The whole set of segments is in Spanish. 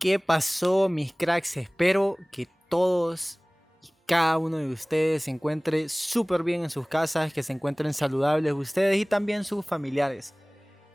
¿Qué pasó, mis cracks? Espero que todos y cada uno de ustedes se encuentre súper bien en sus casas, que se encuentren saludables ustedes y también sus familiares.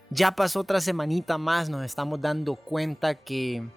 Ya pasó otra semanita más, nos estamos dando cuenta que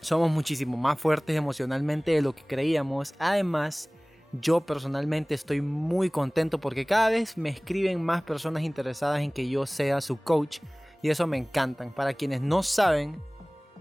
somos muchísimo más fuertes emocionalmente de lo que creíamos. Además, yo personalmente estoy muy contento porque cada vez me escriben más personas interesadas en que yo sea su coach y eso me encantan. Para quienes no saben,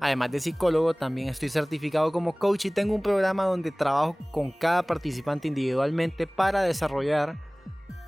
Además de psicólogo, también estoy certificado como coach y tengo un programa donde trabajo con cada participante individualmente para desarrollar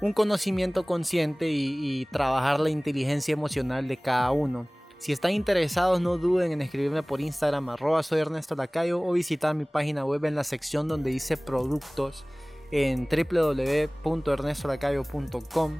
un conocimiento consciente y, trabajar la inteligencia emocional de cada uno. Si están interesados, no duden en escribirme por Instagram, arroba soy Ernesto Lacayo, o visitar mi página web en la sección donde dice productos en www.ernestolacayo.com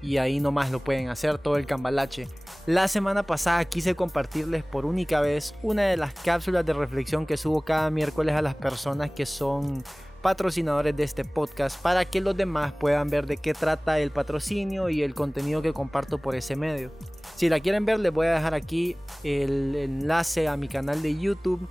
y ahí nomás lo pueden hacer todo el cambalache. La semana pasada quise compartirles por única vez una de las cápsulas de reflexión que subo cada miércoles a las personas que son patrocinadores de este podcast para que los demás puedan ver de qué trata el patrocinio y el contenido que comparto por ese medio. Si la quieren ver les voy a dejar aquí el enlace a mi canal de YouTube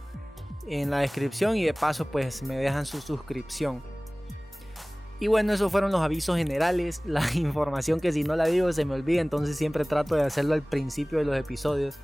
en la descripción y de paso pues me dejan su suscripción. Y bueno, esos fueron los avisos generales, la información que si no la digo se me olvida, entonces siempre trato de hacerlo al principio de los episodios.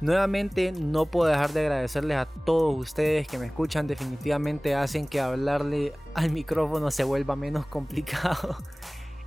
Nuevamente no puedo dejar de agradecerles a todos ustedes que me escuchan, definitivamente hacen que hablarle al micrófono se vuelva menos complicado.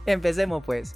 Empecemos pues.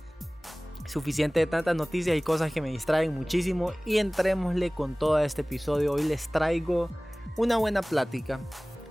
Suficiente de tantas noticias y cosas que me distraen muchísimo y entrémosle con todo este episodio. Hoy les traigo una buena plática.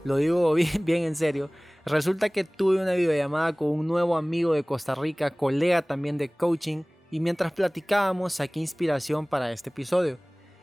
Lo digo bien, bien en serio Resulta que tuve una videollamada con un nuevo amigo de Costa Rica, colega también de coaching, y mientras platicábamos saqué inspiración para este episodio.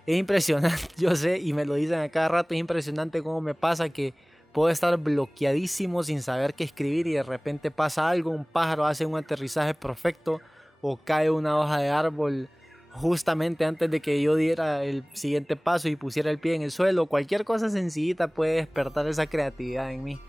Es impresionante, yo sé, y me lo dicen a cada rato, es impresionante cómo me pasa que puedo estar bloqueadísimo sin saber qué escribir y de repente pasa algo, un pájaro hace un aterrizaje perfecto o cae una hoja de árbol justamente antes de que yo diera el siguiente paso y pusiera el pie en el suelo. Cualquier cosa sencillita puede despertar esa creatividad en mí.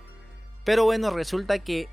Pero bueno, resulta que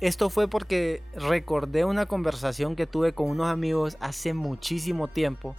esto fue porque recordé una conversación que tuve con unos amigos hace muchísimo tiempo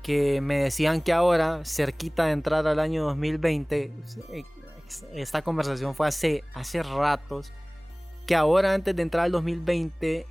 que me decían que ahora, cerquita de entrar al año 2020, esta conversación fue hace, hace ratos, que ahora antes de entrar al 2020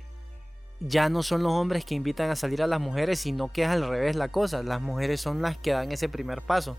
ya no son los hombres que invitan a salir a las mujeres, sino que es al revés la cosa, las mujeres son las que dan ese primer paso.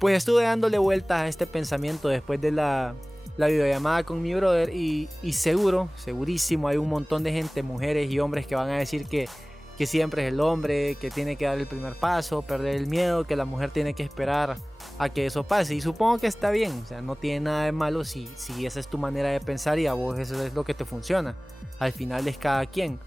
Pues estuve dándole vueltas a este pensamiento después de la la videollamada con mi brother y, seguro, segurísimo, hay un montón de gente, mujeres y hombres que van a decir que, que siempre es el hombre, que tiene que dar el primer paso, perder el miedo, que la mujer tiene que esperar a que eso pase. Y supongo que está bien, o sea, no tiene nada de malo si, si esa es tu manera de pensar y a vos eso es lo que te funciona. Al final es cada quien.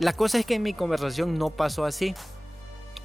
La cosa es que en mi conversación no pasó así.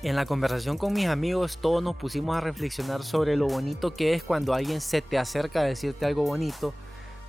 En la conversación con mis amigos todos nos pusimos a reflexionar sobre lo bonito que es cuando alguien se te acerca a decirte algo bonito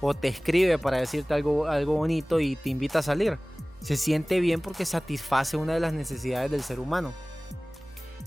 o te escribe para decirte algo, algo bonito y te invita a salir. Se siente bien porque satisface una de las necesidades del ser humano.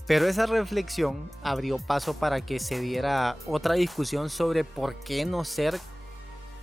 Pero esa reflexión abrió paso para que se diera otra discusión sobre por qué no ser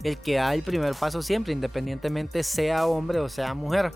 el que da el primer paso siempre, independientemente sea hombre o sea mujer.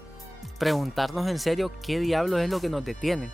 Preguntarnos en serio qué diablo es lo que nos detiene.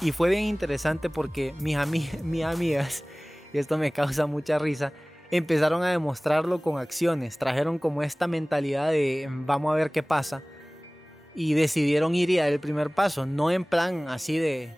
Y fue bien interesante porque mis, amigas, y esto me causa mucha risa, empezaron a demostrarlo con acciones. Trajeron como esta mentalidad de vamos a ver qué pasa. Y decidieron ir y dar el primer paso. No en plan así de,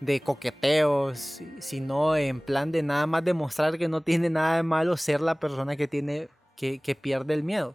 de coqueteos, sino en plan de nada más demostrar que no tiene nada de malo ser la persona que tiene que, que pierde el miedo.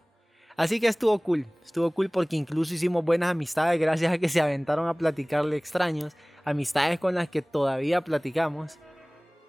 Así que estuvo cool, estuvo cool porque incluso hicimos buenas amistades gracias a que se aventaron a platicarle extraños, amistades con las que todavía platicamos.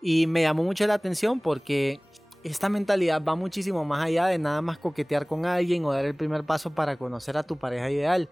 Y me llamó mucho la atención porque esta mentalidad va muchísimo más allá de nada más coquetear con alguien o dar el primer paso para conocer a tu pareja ideal.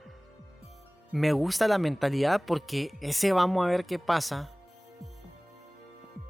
Me gusta la mentalidad porque ese vamos a ver qué pasa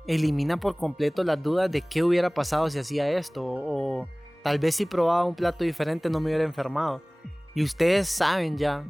elimina por completo las dudas de qué hubiera pasado si hacía esto o tal vez si probaba un plato diferente no me hubiera enfermado. Y ustedes saben ya,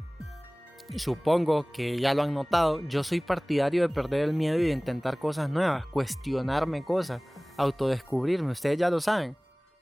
supongo que ya lo han notado, yo soy partidario de perder el miedo y de intentar cosas nuevas, cuestionarme cosas, autodescubrirme, ustedes ya lo saben.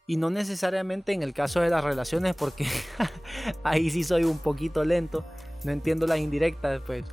Y no necesariamente en el caso de las relaciones, porque ahí sí soy un poquito lento, no entiendo las indirectas, pues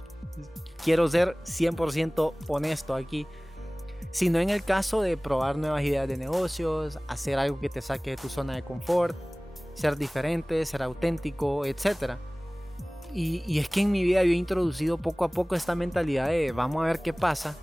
quiero ser 100% honesto aquí sino en el caso de probar nuevas ideas de negocios, hacer algo que te saque de tu zona de confort, ser diferente, ser auténtico, etc. Y, es que en mi vida yo he introducido poco a poco esta mentalidad de vamos a ver qué pasa,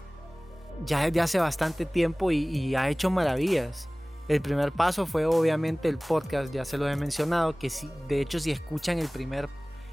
ya desde hace bastante tiempo y, ha hecho maravillas. El primer paso fue obviamente el podcast, ya se lo he mencionado, que si, de hecho si escuchan el primer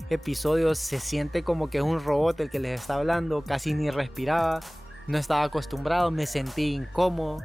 episodio se siente como que es un robot el que les está hablando, casi ni respiraba no estaba acostumbrado, me sentí incómodo.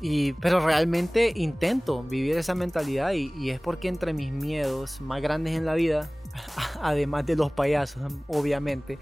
Y, pero realmente intento vivir esa mentalidad y, es porque entre mis miedos más grandes en la vida, además de los payasos, obviamente,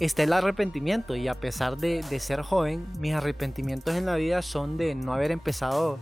está el arrepentimiento. Y a pesar de, de ser joven, mis arrepentimientos en la vida son de no haber empezado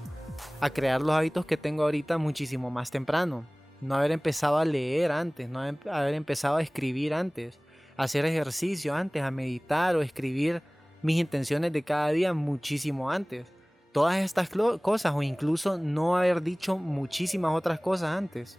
a crear los hábitos que tengo ahorita muchísimo más temprano. No haber empezado a leer antes, no haber empezado a escribir antes hacer ejercicio antes, a meditar o escribir mis intenciones de cada día muchísimo antes. Todas estas cosas o incluso no haber dicho muchísimas otras cosas antes.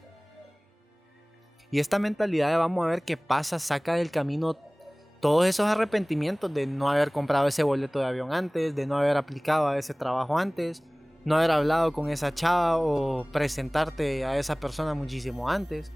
Y esta mentalidad de vamos a ver qué pasa saca del camino todos esos arrepentimientos de no haber comprado ese boleto de avión antes, de no haber aplicado a ese trabajo antes, no haber hablado con esa chava o presentarte a esa persona muchísimo antes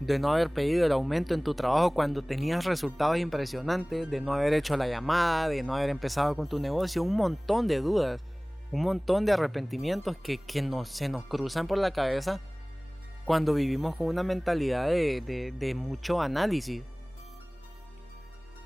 de no haber pedido el aumento en tu trabajo cuando tenías resultados impresionantes, de no haber hecho la llamada, de no haber empezado con tu negocio, un montón de dudas, un montón de arrepentimientos que, se nos cruzan por la cabeza cuando vivimos con una mentalidad de, de mucho análisis.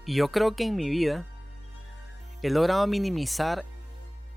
Y yo creo que en mi vida he logrado minimizar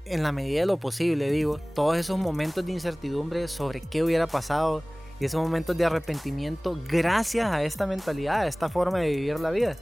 en la medida de lo posible, digo, todos esos momentos de incertidumbre sobre qué hubiera pasado, y esos momentos de arrepentimiento gracias a esta mentalidad, a esta forma de vivir la vida.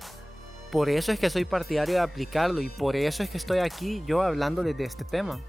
Por eso es que soy partidario de aplicarlo y por eso es que estoy aquí yo hablándoles de este tema.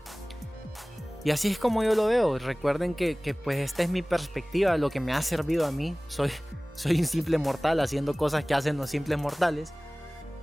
Y así es como yo lo veo. Recuerden que, pues esta es mi perspectiva, lo que me ha servido a mí. Soy, soy un simple mortal haciendo cosas que hacen los simples mortales.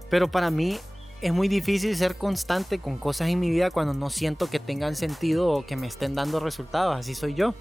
Pero para mí es muy difícil ser constante con cosas en mi vida cuando no siento que tengan sentido o que me estén dando resultados. Así soy yo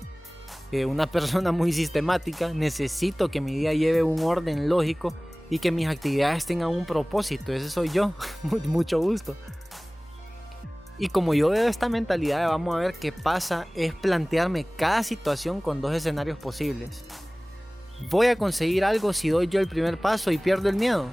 una persona muy sistemática, necesito que mi día lleve un orden lógico y que mis actividades tengan un propósito. Ese soy yo, mucho gusto. Y como yo veo esta mentalidad vamos a ver qué pasa, es plantearme cada situación con dos escenarios posibles. ¿Voy a conseguir algo si doy yo el primer paso y pierdo el miedo?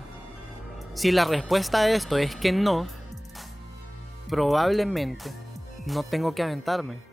Si la respuesta a esto es que no, probablemente no tengo que aventarme.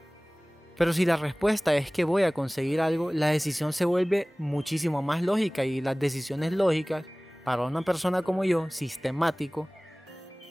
Pero si la respuesta es que voy a conseguir algo, la decisión se vuelve muchísimo más lógica y las decisiones lógicas para una persona como yo, sistemático,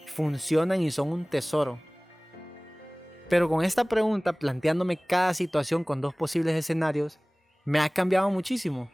funcionan y son un tesoro. Pero con esta pregunta, planteándome cada situación con dos posibles escenarios, me ha cambiado muchísimo.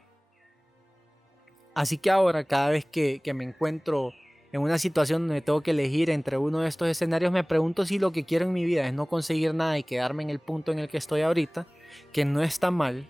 Así que ahora, cada vez que, que me encuentro en una situación donde tengo que elegir entre uno de estos escenarios, me pregunto si lo que quiero en mi vida es no conseguir nada y quedarme en el punto en el que estoy ahorita, que no está mal,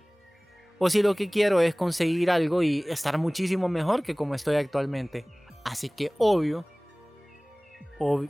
o si lo que quiero es conseguir algo y estar muchísimo mejor que como estoy actualmente. Así que obvio,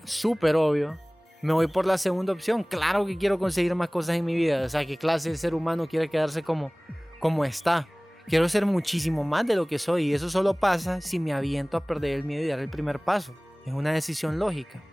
súper obvio, me voy por la segunda opción. Claro que quiero conseguir más cosas en mi vida. O sea, ¿qué clase de ser humano quiere quedarse como, como está? Quiero ser muchísimo más de lo que soy y eso solo pasa si me aviento a perder el miedo y dar el primer paso. Es una decisión lógica.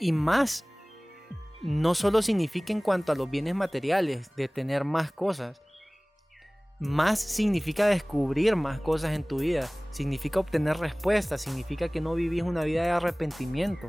Y más, no solo significa en cuanto a los bienes materiales, de tener más cosas. Más significa descubrir más cosas en tu vida. Significa obtener respuestas. Significa que no vivís una vida de arrepentimiento.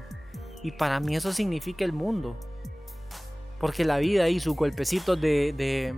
Y para mí eso significa el mundo. Porque la vida y sus golpecitos de, de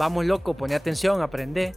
vamos loco, pone atención, aprende,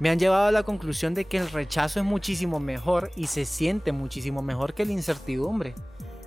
me han llevado a la conclusión de que el rechazo es muchísimo mejor y se siente muchísimo mejor que la incertidumbre.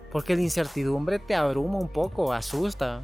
Porque la incertidumbre te abruma un poco, asusta.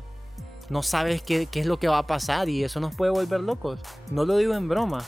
No sabes qué, qué es lo que va a pasar y eso nos puede volver locos. No lo digo en broma.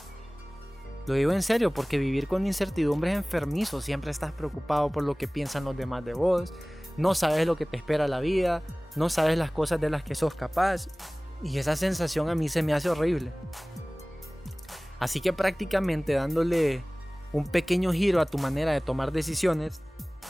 Lo digo en serio porque vivir con incertidumbre es enfermizo. Siempre estás preocupado por lo que piensan los demás de vos. No sabes lo que te espera la vida. No sabes las cosas de las que sos capaz. Y esa sensación a mí se me hace horrible. Así que prácticamente dándole un pequeño giro a tu manera de tomar decisiones,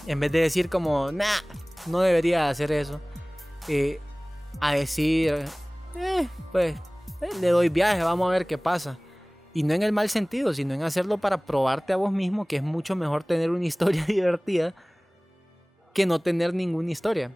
en vez de decir como, nah, no debería hacer eso, eh, a decir, eh, pues eh, le doy viaje, vamos a ver qué pasa. Y no en el mal sentido, sino en hacerlo para probarte a vos mismo que es mucho mejor tener una historia divertida que no tener ninguna historia.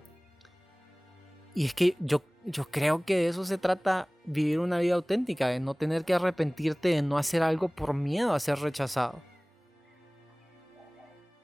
Y es que yo, yo creo que de eso se trata vivir una vida auténtica, de no tener que arrepentirte de no hacer algo por miedo a ser rechazado.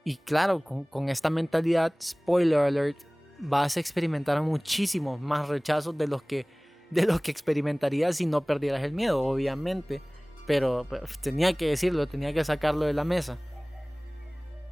Y claro, con, esta mentalidad, spoiler alert, vas a experimentar muchísimos más rechazos de los que de los que experimentarías si no perdieras el miedo, obviamente pero pues, tenía que decirlo, tenía que sacarlo de la mesa.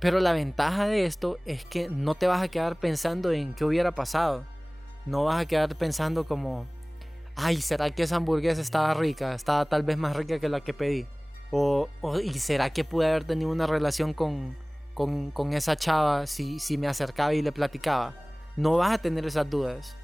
Pero la ventaja de esto es que no te vas a quedar pensando en qué hubiera pasado. No vas a quedar pensando como, ay, ¿será que esa hamburguesa estaba rica? Estaba tal vez más rica que la que pedí. O, ¿y será que pude haber tenido una relación con, con, con esa chava si, si me acercaba y le platicaba? No vas a tener esas dudas.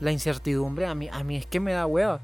La incertidumbre a mí, a mí es que me da hueva.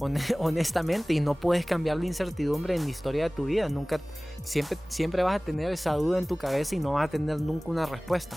honestamente, y no puedes cambiar la incertidumbre en la historia de tu vida. Nunca, siempre, siempre vas a tener esa duda en tu cabeza y no vas a tener nunca una respuesta.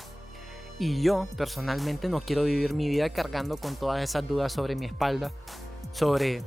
Y yo personalmente no quiero vivir mi vida cargando con todas esas dudas sobre mi espalda, sobre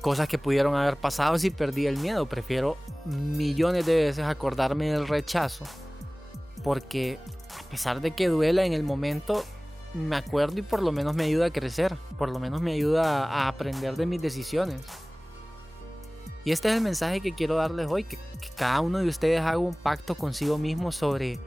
cosas que pudieron haber pasado si perdí el miedo. Prefiero millones de veces acordarme del rechazo, porque a pesar de que duela en el momento, me acuerdo y por lo menos me ayuda a crecer, por lo menos me ayuda a aprender de mis decisiones. Y este es el mensaje que quiero darles hoy, que, cada uno de ustedes haga un pacto consigo mismo sobre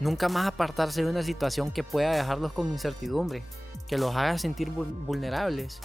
nunca más apartarse de una situación que pueda dejarlos con incertidumbre, que los haga sentir vulnerables,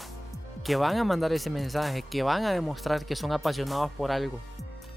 que van a mandar ese mensaje, que van a demostrar que son apasionados por algo,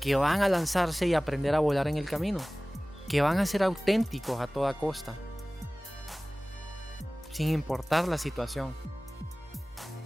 que van a lanzarse y aprender a volar en el camino, que van a ser auténticos a toda costa sin importar la situación.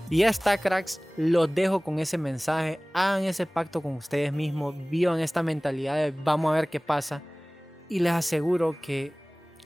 Y ya está, cracks. Los dejo con ese mensaje. Hagan ese pacto con ustedes mismos. Vivan esta mentalidad de vamos a ver qué pasa. Y les aseguro que,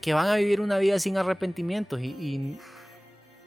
que van a vivir una vida sin arrepentimientos. Y,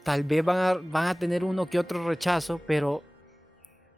tal vez van a, van a tener uno que otro rechazo, pero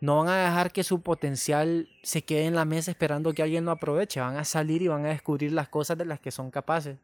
no van a dejar que su potencial se quede en la mesa esperando que alguien lo aproveche. Van a salir y van a descubrir las cosas de las que son capaces.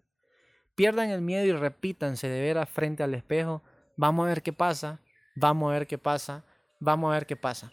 Pierdan el miedo y repítanse de veras frente al espejo. Vamos a ver qué pasa, vamos a ver qué pasa, vamos a ver qué pasa.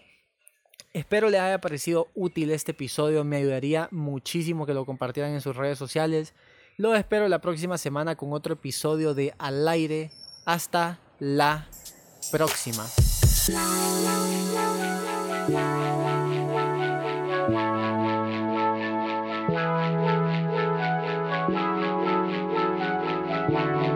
Espero les haya parecido útil este episodio, me ayudaría muchísimo que lo compartieran en sus redes sociales. Los espero la próxima semana con otro episodio de Al aire. Hasta la próxima.